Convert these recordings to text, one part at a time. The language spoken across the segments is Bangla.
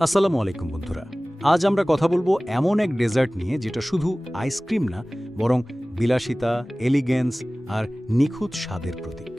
আসসালামু আলাইকুম বন্ধুরা। আজ আমরা কথা বলব এমন এক ডেজার্ট নিয়ে যেটা শুধু আইসক্রিম না, বরং বিলাসিতা, এলিগেন্স আর নিখুঁত স্বাদের প্রতীক।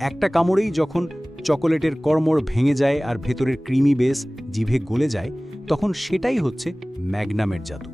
একটা কামড়েই যখন চকোলেটের কর্মর ভেঙে যায় আর ভেতরের ক্রিমি বেস জিভে গলে যায়, তখন সেটাই হচ্ছে ম্যাগনামের জাদু।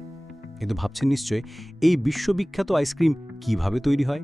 কিন্তু ভাবছেন নিশ্চয় এই বিশ্ববিখ্যাত আইসক্রিম কীভাবে তৈরি হয়?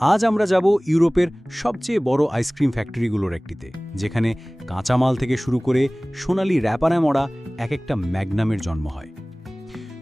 আজ আমরা যাব ইউরোপের সবচেয়ে বড় আইসক্রিম ফ্যাক্টরিগুলোর একটিতে, যেখানে কাঁচামাল থেকে শুরু করে সোনালি র্যাপারে মরা এক একটা ম্যাগনামের জন্ম হয়।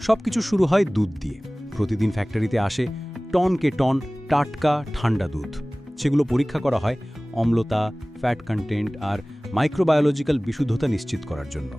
সব কিছু শুরু হয় দুধ দিয়ে। প্রতিদিন ফ্যাক্টরিতে আসে টনকে টন টাটকা ঠান্ডা দুধ। সেগুলো পরীক্ষা করা হয় অম্লতা, ফ্যাট কন্টেন্ট আর মাইক্রোবায়োলজিক্যাল বিশুদ্ধতা নিশ্চিত করার জন্য।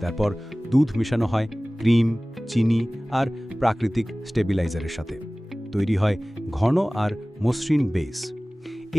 তারপর দুধ মেশানো হয় ক্রিম, চিনি আর প্রাকৃতিক স্টেবিলাইজারের সাথে। তৈরি হয় ঘন আর মসৃণ বেস।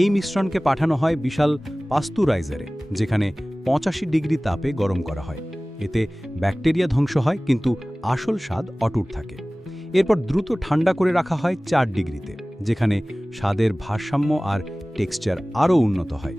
এই মিশ্রণকে পাঠানো হয় বিশাল পাস্তুরাইজারে, যেখানে পঁচাশি ডিগ্রি তাপে গরম করা হয়। এতে ব্যাকটেরিয়া ধ্বংস হয়, কিন্তু আসল স্বাদ অটুট থাকে। এরপর দ্রুত ঠান্ডা করে রাখা হয় চার ডিগ্রিতে, যেখানে স্বাদের ভারসাম্য আর টেক্সচার আরও উন্নত হয়।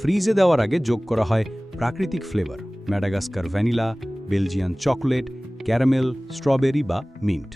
ফ্রিজে দেওয়ার আগে যোগ করা হয় প্রাকৃতিক flavour, Madagascar vanilla, Belgian chocolate, caramel, strawberry বা মিন্ট।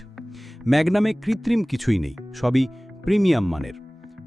ম্যাগনামে কৃত্রিম কিছুই নেই, সবই প্রিমিয়াম মানের।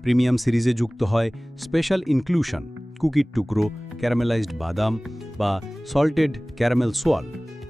প্রিমিয়াম সিরিজে যুক্ত হয় স্পেশাল ইনক্লুশন, কুকির টুকরো, ক্যারামেলাইজড বাদাম বা সল্টেড ক্যারামেল সোয়াল।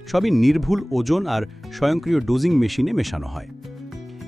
সবই নির্ভুল ওজন আর স্বয়ংক্রিয় ডোজিং মেশিনে মেশানো হয়।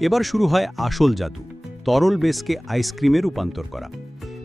এবার শুরু হয় আসল জাদু, তরল বেসকে আইসক্রিমে রূপান্তর করা।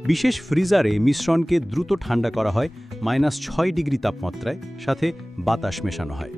বিশেষ ফ্রিজারে মিশ্রণকে দ্রুত ঠান্ডা করা হয়, মাইনাস ছয় ডিগ্রি তাপমাত্রায়, সাথে বাতাস মেশানো হয়।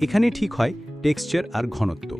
এখানে ঠিক হয় টেক্সচার আর ঘনত্ব।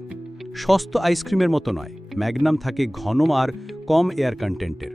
সস্ত আইসক্রিমের মতো নয়, ম্যাগনাম থাকে ঘন আর কম এয়ার কন্টেন্টের।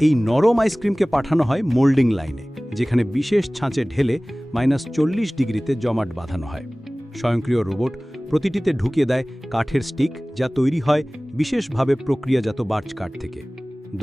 এই নরম আইসক্রিমকে পাঠানো হয় মোল্ডিং লাইনে, যেখানে বিশেষ ছাঁচে ঢেলে মাইনাস চল্লিশ ডিগ্রিতে জমাট বাঁধানো হয়। স্বয়ংক্রিয় রোবট প্রতিটিতে ঢুকিয়ে দেয় কাঠের স্টিক, যা তৈরি হয় বিশেষভাবে প্রক্রিয়াজাত বার্চ কাঠ থেকে।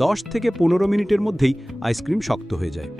দশ থেকে পনেরো মিনিটের মধ্যেই আইসক্রিম শক্ত হয়ে যায়।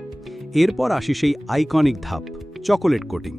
এরপর আসি সেই আইকনিক ধাপ, চকোলেট কোটিং।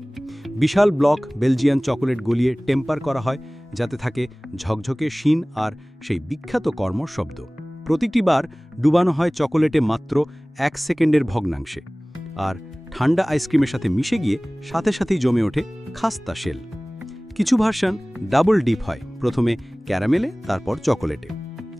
বিশাল ব্লক বেলজিয়ান চকোলেট গলিয়ে টেম্পার করা হয় যাতে থাকে ঝকঝকে শিন আর সেই বিখ্যাত কর্মর শব্দ। প্রতিটি বার ডুবানো হয় চকোলেটে মাত্র এক সেকেন্ডের ভগ্নাংশে আর ঠান্ডা আইসক্রিমের সাথে মিশে গিয়ে সাথে সাথেই জমে ওঠে খাস্তা শেল। কিছু ভার্সান ডাবল ডিপ হয়, প্রথমে ক্যারামেলে, তারপর চকোলেটে।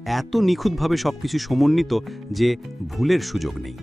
এত নিখুঁতভাবে সবকিছু সমন্বিত যে ভুলের সুযোগ নেই।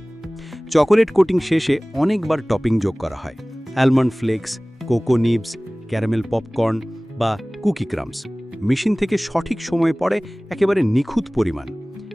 চকোলেট কোটিং শেষে অনেকবার টপিং যোগ করা হয়। Almond flakes, cocoa nibs, caramel popcorn বা কুকি ক্রামস। মেশিন থেকে সঠিক সময়ে পড়ে একেবারে নিখুঁত পরিমাণ।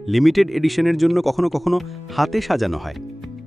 লিমিটেড এডিশনের জন্য কখনো কখনো হাতে সাজানো হয়।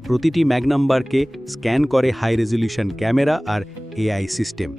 প্রতিটি ম্যাগনাম্বারকে স্ক্যান করে হাই রেজলিউশন ক্যামেরা আর এআই সিস্টেম।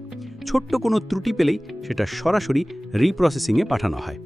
ছোট্ট কোনো ত্রুটি পেলেই সেটা সরাসরি রিপ্রসেসিংয়ে পাঠানো হয়।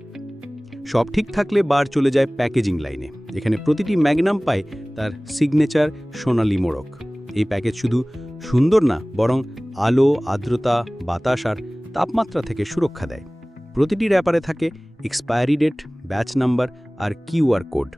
সব ঠিক থাকলে বার চলে যায় প্যাকেজিং লাইনে। এখানে প্রতিটি ম্যাগনাম পায় তার সিগনেচার সোনালি মোড়ক। এই প্যাকেজ শুধু সুন্দর না, বরং আলো, আর্দ্রতা, বাতাস আর তাপমাত্রা থেকে সুরক্ষা দেয়। প্রতিটি র্যাপারে থাকে এক্সপায়ারি ডেট, ব্যাচ নাম্বার আর কিউআর কোড।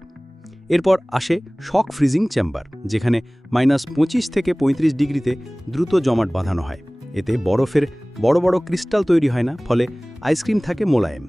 এরপর আসে শক ফ্রিজিং চেম্বার, যেখানে মাইনাস পঁচিশ থেকে ৩৫ ডিগ্রিতে দ্রুত জমাট বাঁধানো হয়। এতে বরফের বড় বড় ক্রিস্টাল তৈরি হয় না, ফলে আইসক্রিম থাকে মোলায়েম।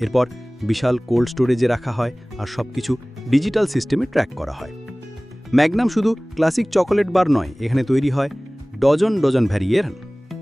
এরপর বিশাল কোল্ড স্টোরেজে রাখা হয় আর সব কিছু ডিজিটাল সিস্টেমে ট্র্যাক করা হয়। ম্যাগনাম শুধু ক্লাসিক চকোলেট বার নয়, এখানে তৈরি হয় dozen dozen variation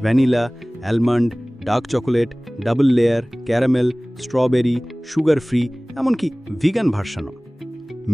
vanilla, almond dark chocolate, double layer, caramel, strawberry sugar free এমনকি ভিগান ভার্সানও।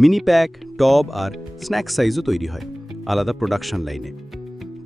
মিনি প্যাক, টব আর স্ন্যাক সাইজও তৈরি হয় আলাদা প্রোডাকশন লাইনে।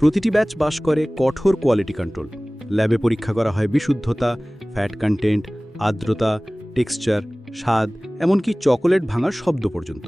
প্রতিটি ব্যাচ বাস করে কঠোর কোয়ালিটি কন্ট্রোল। ল্যাবে পরীক্ষা করা হয় বিশুদ্ধতা, ফ্যাট কন্টেন্ট, আর্দ্রতা, টেক্সচার, স্বাদ, এমনকি চকোলেট ভাঙার শব্দ পর্যন্ত।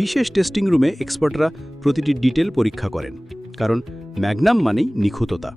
বিশেষ টেস্টিং রুমে এক্সপার্টরা প্রতিটি ডিটেল পরীক্ষা করেন, কারণ ম্যাগনাম মানেই নিখুঁততা।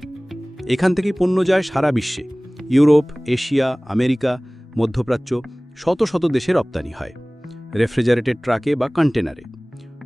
এখান থেকেই পণ্য যায় সারা বিশ্বে। ইউরোপ, এশিয়া, আমেরিকা, মধ্যপ্রাচ্য, শত শত দেশে রপ্তানি হয়। রেফ্রিজারেটেড ট্রাকে বা কন্টেনারে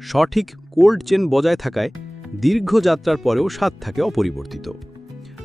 সঠিক কোল্ড চেন বজায় থাকায় দীর্ঘ যাত্রার পরেও স্বাদ থাকে অপরিবর্তিত।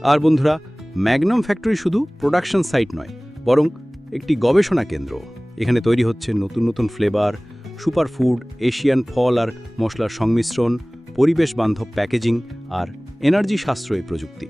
আর বন্ধুরা, ম্যাগনাম ফ্যাক্টরি শুধু প্রোডাকশন সাইট নয়, বরং একটি গবেষণা কেন্দ্র। এখানে তৈরি হচ্ছে নতুন নতুন ফ্লেভার, সুপারফুড, এশিয়ান ফল আর মশলার সংমিশ্রণ পরিবেশ বান্ধব প্যাকেজিং আর এনার্জি সাশ্রয়ী প্রযুক্তি।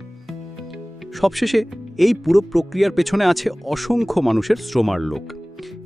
সবশেষে এই পুরো প্রক্রিয়ার পেছনে আছে অসংখ্য মানুষের শ্রমার লোক।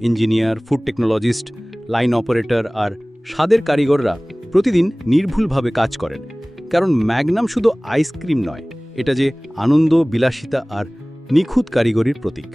Engineer, food technologist, line operator আর স্বাদের কারিগররা প্রতিদিন নির্ভুলভাবে কাজ করেন। কারণ ম্যাগনাম শুধু আইসক্রিম নয়, এটা যে আনন্দ, বিলাসিতা আর নিখুঁত কারিগরির প্রতীক।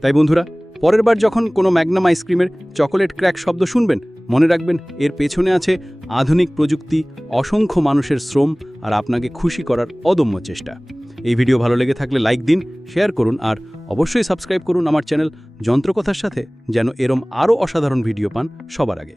তাই বন্ধুরা, পরের বার যখন কোনো ম্যাগনাম আইসক্রিমের চকোলেট ক্র্যাক শব্দ শুনবেন মনে রাখবেন, এর পেছনে আছে আধুনিক প্রযুক্তি, অসংখ্য মানুষের শ্রম আর আপনাকে খুশি করার অদম্য চেষ্টা। এই ভিডিও ভালো লেগে থাকলে লাইক দিন, শেয়ার করুন আর অবশ্যই সাবস্ক্রাইব করুন আমার চ্যানেল যন্ত্রকথার সাথে যেন এরম আরও অসাধারণ ভিডিও পান সবার আগে।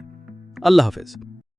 আল্লাহ হাফেজ।